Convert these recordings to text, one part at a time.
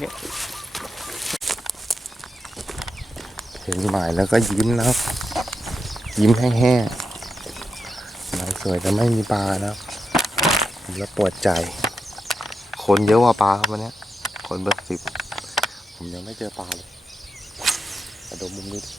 เนี่ยเห็นหมายแล้วก็ยิ้มนะครับยิ้มแห้งๆหมายสวยแต่ไม่มีปลานะผมแล้วปวดใจ คนเยอะกว่าปลาครับวันนี้คนเบอร์สิบผมยังไม่เจอปลาเลยมาดูมุมนี้ดิ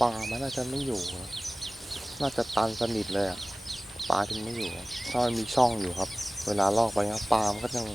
ปลามันน่าจะไม่อยู่ น่าจะตันสนิทเลยอะปลาถึงไม่อยู่ถ้ามันมีช่องอยู่ครับ เวลาลอกไปครับปลามันก็ยัง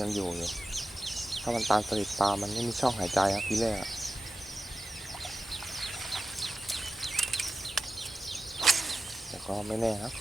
ยังอยู่อยู่ ถ้ามันตันสนิทปลามันไม่มีช่องหายใจครับทีแรกแต่ก็ไม่แน่ครับ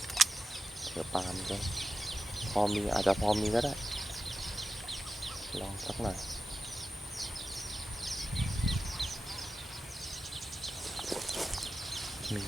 เดี๋ยวปลามันจะพอมีอาจจะพอมีก็ได้ ลองสักหน่อยมี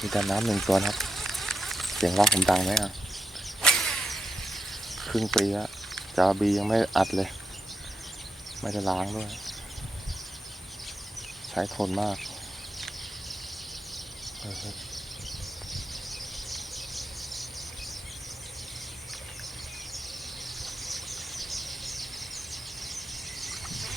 มีแต่น้ำหนึ่งตัวครับ เสียงร้องผมดังไหมอะ ครึ่งปีแล้วจาบียังไม่อัดเลย ไม่ได้ล้างด้วย ใช้ทนมาก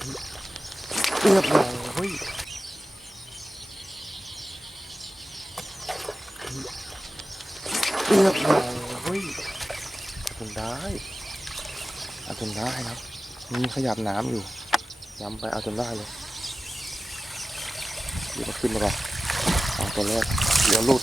เอียบร้อยเฮ้ยเรียบร้อยเฮ้ยอาจนได้เอาจนได้ครับมีขยับน้ำอยู่ย้ำไปเอาจนได้เลยเดี๋ยวมาขึ้นมาก่อนเอาตัวแรกเดี๋ยวหลุด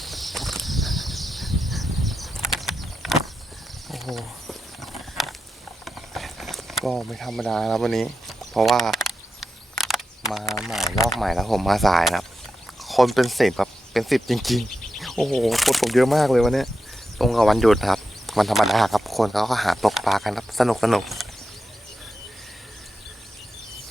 โอ้โหก็ไม่ธรรมดาครับวันนี้ ราะว่า มาใหม่ลอกใหม่แล้วผมมาสายนะครับ คนเป็นสิบครับเป็นสิบจริง ๆ โอ้โหคนตกเยอะมากเลยวันนี้ตรงกับวันหยุดนะครับ วันธรรมดาครับ คนเขาก็หาตกปลากันครับ สนุกสนุก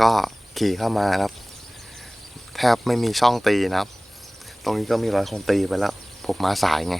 ก็ขี่เข้ามานะครับ แทบไม่มีช่องตีนะครับ ตรงนี้ก็มีรอยคนตีไปแล้ว ผมมาสายไง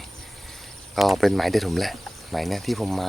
ก็เป็นหมายเด็ดผมแหละหมายเนี่ยที่ผมมา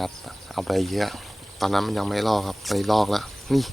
เอาไปเยอะ ตอนนั้นมันยังไม่ลอกครับตอนนี้ลอกแล้ว นี่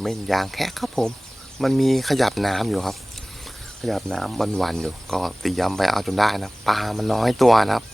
เม่นยางแค่ครับผม มันมีขยับน้ำอยู่ครับ ขยับน้ำวันๆอยู่ ก็ตีย้ำไปเอาจนได้นะปลามันน้อยตัวนะครับ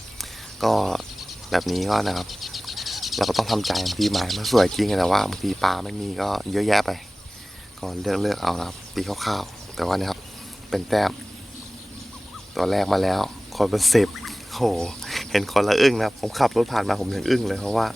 ก็แบบนี้ก็นะครับเราก็ต้องทำใจบางทีหมายมันสวยจริงแต่ว่าบางทีปลาไม่มีก็เยอะแยะไป ก็เลือกเลือกเอานะครับตีคร่าวๆแต่ว่านี่ครับเป็นแต้มตัวแรกมาแล้ว คนเป็นสิบโหเห็นคนละอึ้งนะครับ ผมขับรถผ่านมาผมยังอึ้งเลยเพราะว่า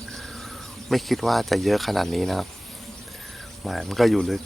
ไม่คิดว่าจะเยอะขนาดนี้นะครับหมายมันก็อยู่ลึก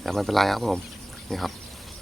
แต่ไม่เป็นไรครับผมนี่ครับ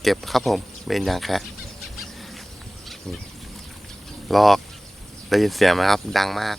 เก็บครับผมเป็นยางแค่ลอกได้ยินเสียงไหมครับ ดังมาก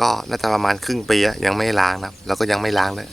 ก็น่าจะประมาณครึ่งปีอะยังไม่ล้างนะครับ แล้วก็ยังไม่ล้างเลย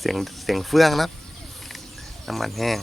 เสียงเสียงเฟื่องนะน้ำมันแห้ง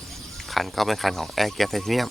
คันก็เป็นคันของแอร์แกสไทเทเนียม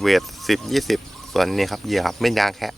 เวทสิบยี่สิบส่วนนี้ครับเหยื่อครับเม่นยางแค่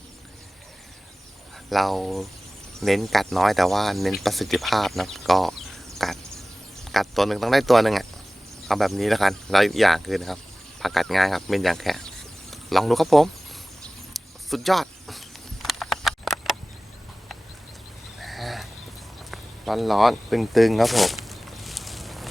เราเน้นกัดน้อยแต่ว่าเน้นประสิทธิภาพนะก็กัดกัดตัวหนึ่งต้องได้ตัวหนึ่งอะเอาแบบนี้แล้วกันแล้วอีกอย่างคือนะครับผักกัดง่ายครับเป็นอย่างแค่ลองดูครับผม สุดยอด ร้อนร้อนๆตึงๆครับผม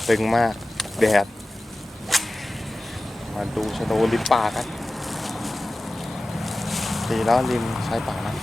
ตึงมากแดด มาดูชะโดริมป่ากันดีแล้วริมชายป่านะ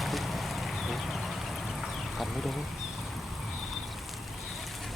ไม่โดน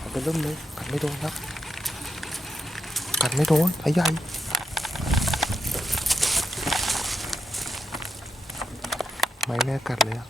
กันเป็นเริ่มเลยกัดไม่โดนครับกัดไม่โดนไอ้ใหญ่ไม่แม่กัดเลยอะ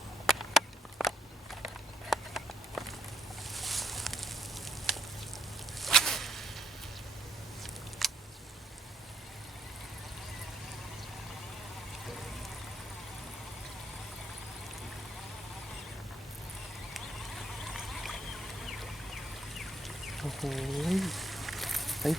โอ้โห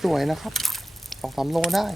สวยนะครับสองสามโลได้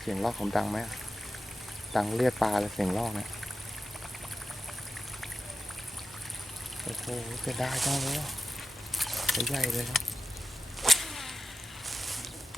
เสียงลอกผมดังไหมดังเรียกปลาเลยเสียงลอกเนี่ย โอ้โหเสียดายจังเลยอะใหญ่เลยครับ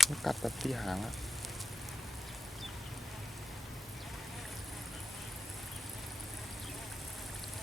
มันกัดแบบที่หางอะ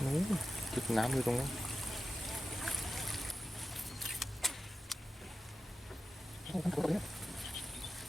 นู้นจุดน้ำอยู่ตรงนั้น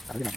กัดที่ไหน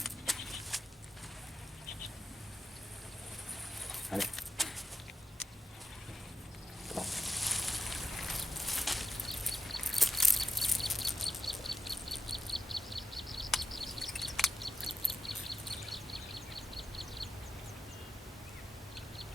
อะไรลอง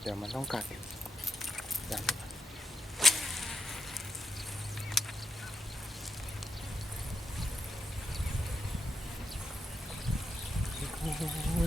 เดี๋ยวมันต้องกัดอย่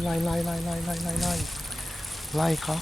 ไล่ไล่ไล่ไล่ไล่ไล่ไล่เขา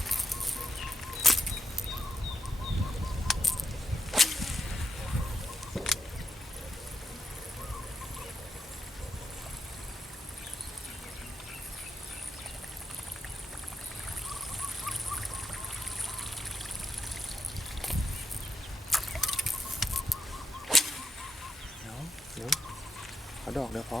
ดอกเดี๋ยวพอ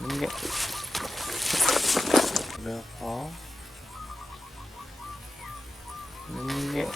นี่เงี้ยเดี๋ยวพอนี่เงี้ย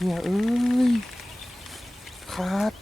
เนี่ยเอ้ยขาด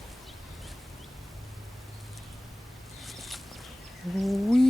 โอ้ย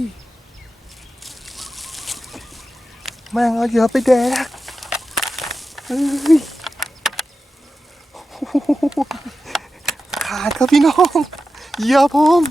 แม่งเอาเหยื่อไปแดกเฮ้ยขาดครับพี่น้องเหยื่อผม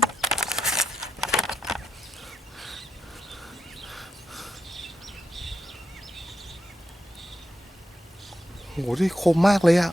โหที่คมมากเลยอะ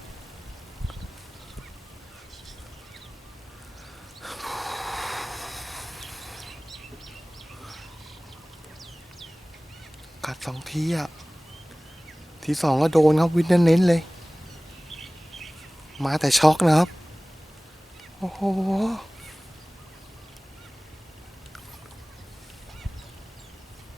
กัดสอง ทีอะทีสองก็โดนครับวินเน้นเลย มาแต่ช็อกนะครับ โอ้โห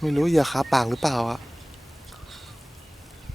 ไม่รู้เหยื่อขาปากหรือเปล่าอะ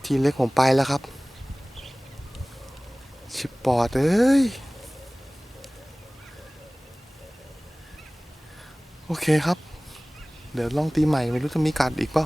ทีเล็กผมไปแล้วครับ ชิปปอดเอ้ย โอเคครับ เดี๋ยวลองตีใหม่ไม่รู้จะมีกัดอีกเปล่า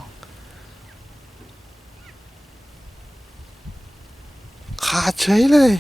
ขาดเฉยเลย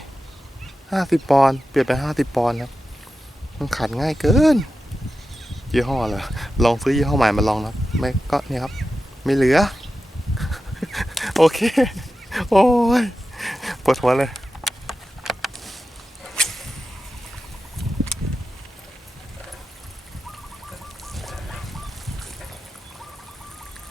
ห้าสิบปอนด์เปลี่ยนไปห้าสิบปอนด์ครับ มันขาดง่ายเกิน ยี่ห้อเหรอลองซื้อยี่ห้อใหม่มาลองนะไม่ก็เนี่ยครับ ไม่เหลือ โอเค โอ้ยปวดหัวเลย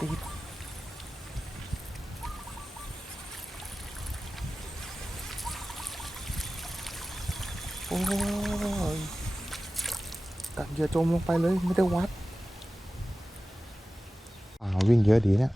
ติดโอ้ย กัดเหยื่อจมลงไปเลยไม่ได้วัดอ่าวิ่งเยอะดีเนี่ย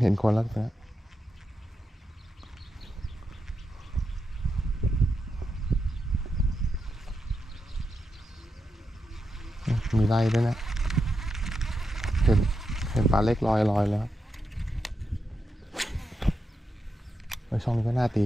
เห็นคนแล้วนะมมีไล่ด้วยนะเห็นเห็นปลาเล็กลอยลอยแล้วไอช่องนี้ก็น่าตี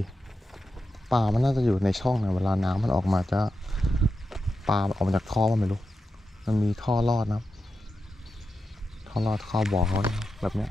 ปลามันน่าจะอยู่ในช่องนะเวลาน้ำมันออกมาจะ ปลาออกมาจากท่อมันไม่รู้ มันมีท่อรอดนะท่อรอดเข้าบ่อเขาแบบเนี้ย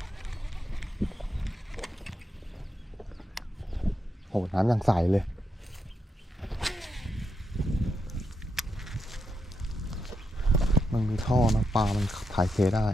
โหน้ำยังใสเลย มันมีท่อนะปลา มันถ่ายเทได้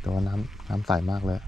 แต่ว่าน้ำน้ำใสมากเลย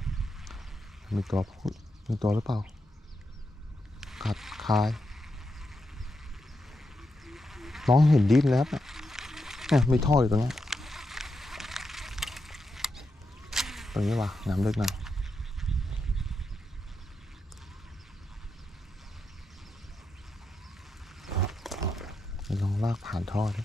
มีตัวมีตัวหรือเปล่ากัดคาย น้องเห็นดิ้นแล้วเนี่ยเนี่ยมีท่ออยู่ตรงนี้ตรงนี้ว่ะน้ำลึกหน่อยเดี๋ยวลองลากผ่านท่อดิ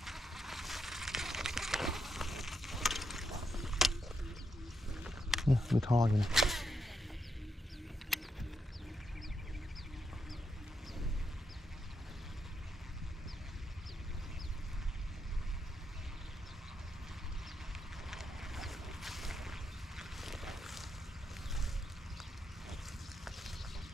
เนี่ยมีท่ออยู่นะ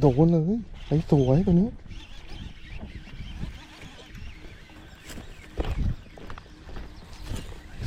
โดนเลยไอ้สวยตัวนี้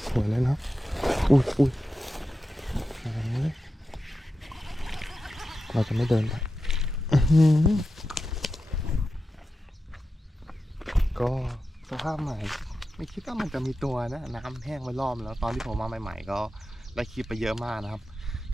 สวยเลยนะอุ้ยอุ้ยเราจะไม่เดินไปก็สภาพใหม่ ไม่คิดว่ามันจะมีตัวนะ น้ำแห้งไปรอบแล้ว ตอนที่ผมมาใหม่ ๆ ก็ได้คลิปไปเยอะมากนะครับ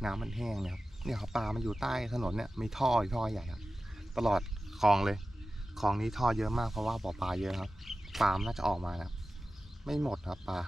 น้ำมันแห้งนี่ยครับ เนี่ยครับปลามันอยู่ใต้ถนนเนี่ยมีท่ออยู่ท่อใหญ่ครับ ตลอดคลองเลยคลองนี้ท่อเยอะมากเพราะว่าบ่อปลาเยอะครับปลามันน่าจะออกมานะครับไม่หมดครับปลา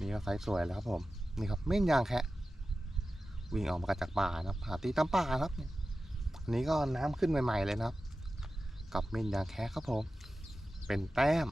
นี่ก็ไซส์สวยแล้วครับผมนี่ครับเม่นยางแคะวิ่งออกมาจากป่านะครับหาตีตามป่าครับเนี่ยอันนี้ก็น้ำขึ้นใหม่ ๆ เลยนะครับ กับเม่นยางแคะครับผม เป็นแต้ม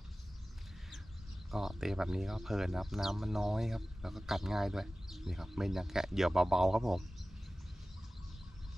ก็ตีแบบนี้ก็เพลินนะครับ น้ำมันน้อยครับ แล้วก็กัดง่ายด้วยนี่ครับเม่นยางแคะเหยื่อเบาๆครับผม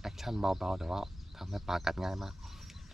แอคชั่นเบาๆแต่ว่าทำให้ปลากัดง่ายมาก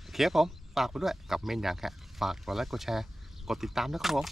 โอเคครับผมฝากไปด้วยกับเมนอยางแค่ฝากกดไลค์กดแชร์ กดติดตามด้วยครับผม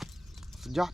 สุดยอด